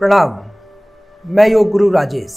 प्रणाम। मैं योग गुरु राजेश,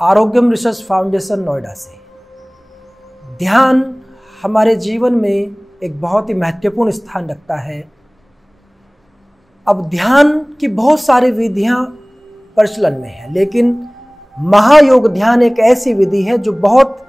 आरोग्यम रिसर्च फाउंडेशन नोएडा से। ध्यान हमारे जीवन में एक बहुत ही महत्वपूर्ण स्थान रखता है। अब ध्यान की बहुत सारी विधियाँ प्रचलन में है, लेकिन महायोग ध्यान एक ऐसी विधि है जो बहुत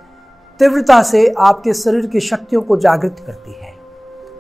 तीव्रता से आपके शरीर की शक्तियों को जागृत करती है।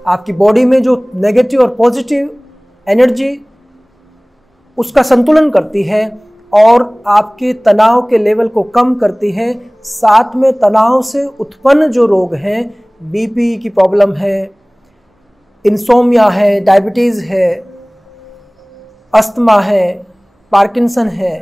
आपकी बॉडी में जो नेगेटिव और पॉजिटिव एनर्जी उसका संतुलन करती है और आपके तनाव के लेवल को कम करती है। साथ में तनाव से उत्पन्न जो रोग हैं बीपी की प्रॉब्लम है इंसोमिया है डायबिटीज़ है अस्थमा है पार्किंसन है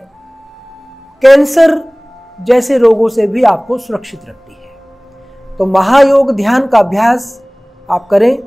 कैंसर जैसे रोगों से भी आपको सुरक्षित रखती है। तो महायोग ध्यान का अभ्यास आप करें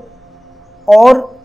और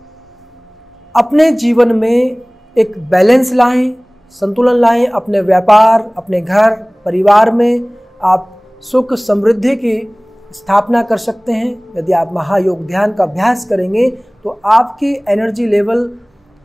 अपने जीवन में एक बैलेंस लाएँ, संतुलन लाएँ अपने व्यापार, अपने घर, परिवार में। आप सुख समृद्धि की स्थापना कर सकते हैं। यदि आप महायोग ध्यान का अभ्यास करेंगे तो आपकी एनर्जी लेवल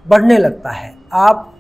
बढ़ने लगता है। आप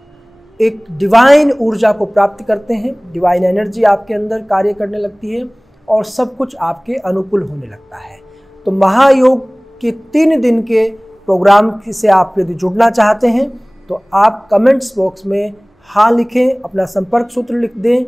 एक डिवाइन ऊर्जा को प्राप्त करते हैं। डिवाइन एनर्जी आपके अंदर कार्य करने लगती है और सब कुछ आपके अनुकूल होने लगता है। तो महायोग के तीन दिन के प्रोग्राम से आप यदि जुड़ना चाहते हैं तो आप कमेंट्स बॉक्स में हाँ लिखें, अपना संपर्क सूत्र लिख दें।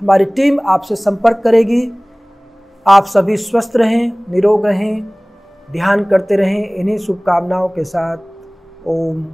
हमारी टीम आपसे संपर्क करेगी। आप सभी स्वस्थ रहें, निरोग रहें, ध्यान करते रहें। इन्हीं शुभकामनाओं के साथ ओम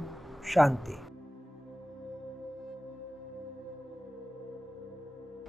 शांति।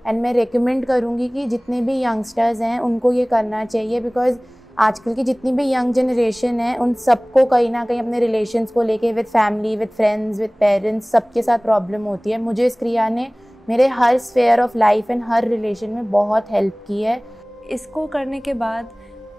एंड मैं रिकमेंड करूँगी कि जितने भी यंगस्टर्स हैं, उनको ये करना चाहिए बिकॉज़ आजकल की जितनी भी यंग जनरेशन है, उन सबको कहीं ना कहीं अपने रिलेशंस को लेके with family with friends with parents सबके साथ प्रॉब्लम होती है। मुझे इस क्रिया ने मेरे हर स्फेयर ऑफ़ लाइफ एंड हर रिलेशन में बहुत हेल्प की है। इसको करने के बाद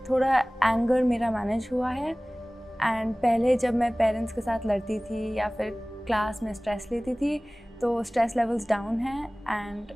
थोड़ा एंगर मेरा मैनेज हुआ है। एंड पहले जब मैं पेरेंट्स के साथ लड़ती थी या फिर क्लास में स्ट्रेस लेती थी तो स्ट्रेस लेवल्स डाउन हैं एंड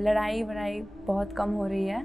लड़ाई वड़ाई बहुत कम हो रही है।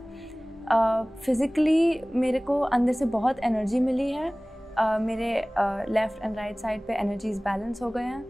फिज़िकली uh, मेरे को अंदर से बहुत एनर्जी मिली है। uh, मेरे लेफ़्ट एंड राइट साइड पे एनर्जीज बैलेंस हो गए हैं।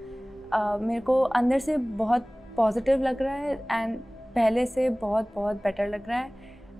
uh, मेरे को अंदर से बहुत पॉजिटिव लग रहा है एंड पहले से बहुत बहुत बेटर लग रहा है।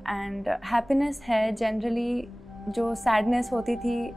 एंड हैप्पीनेस है जनरली जो सैडनेस होती थी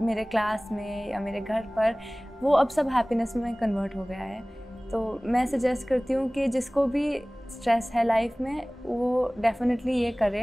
मेरे क्लास में या मेरे घर पर वो अब सब हैप्पीनेस में कन्वर्ट हो गया है। तो मैं सजेस्ट करती हूँ कि जिसको भी स्ट्रेस है लाइफ में, वो डेफिनेटली ये करे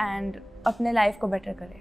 एंड अपने लाइफ को बेटर करे।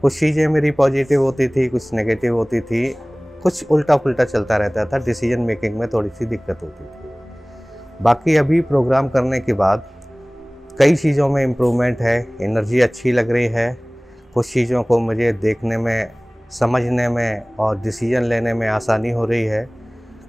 कुछ चीज़ें मेरी पॉजिटिव होती थी, कुछ नेगेटिव होती थी, कुछ उल्टा पुल्टा चलता रहता था डिसीज़न मेकिंग में थोड़ी सी दिक्कत होती थी। बाकी अभी प्रोग्राम करने के बाद कई चीज़ों में इम्प्रूवमेंट है एनर्जी अच्छी लग रही है। कुछ चीज़ों को मुझे देखने में, समझने में और डिसीज़न लेने में आसानी हो रही है।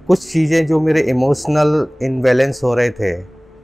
कुछ चीज़ें जो मेरे इमोशनल इनबैलेंस हो रहे थे,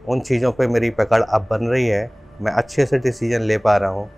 उन चीज़ों पे मेरी पकड़ अब बन रही है। मैं अच्छे से डिसीज़न ले पा रहा हूँ।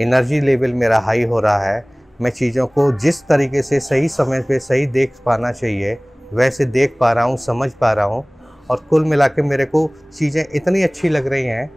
एनर्जी लेवल मेरा हाई हो रहा है। मैं चीज़ों को जिस तरीके से सही समय पे सही देख पाना चाहिए, वैसे देख पा रहा हूँ, समझ पा रहा हूँ और कुल मिला के मेरे को चीज़ें इतनी अच्छी लग रही हैं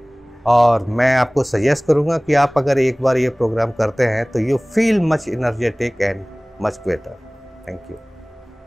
और मैं आपको सजेस्ट करूँगा कि आप अगर एक बार ये प्रोग्राम करते हैं तो you feel much energetic and much better thank you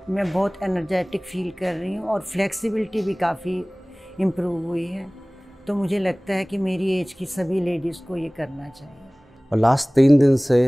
मैं बहुत एनर्जेटिक फील कर रही हूँ और फ्लेक्सिबिलिटी भी काफ़ी इम्प्रूव हुई है। तो मुझे लगता है कि मेरी एज की सभी लेडीज़ को ये करना चाहिए। और लास्ट तीन दिन से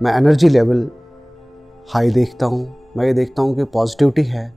मैं एनर्जी लेवल हाई देखता हूँ। मैं ये देखता हूँ कि पॉजिटिविटी है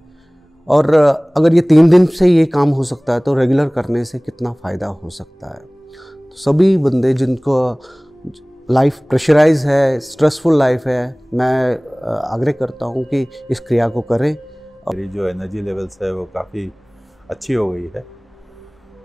और अगर ये तीन दिन से ये काम हो सकता है तो रेगुलर करने से कितना फ़ायदा हो सकता है। तो सभी बंदे जिनको लाइफ प्रेशराइज है स्ट्रेसफुल लाइफ है, मैं आग्रह करता हूँ कि इस क्रिया को करें। मेरी जो एनर्जी लेवल्स है वो काफ़ी अच्छी हो गई है।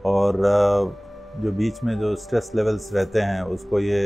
और जो बीच में जो स्ट्रेस लेवल्स रहते हैं, उसको ये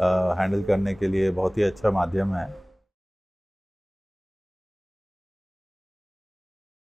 हैंडल करने के लिए बहुत ही अच्छा माध्यम है।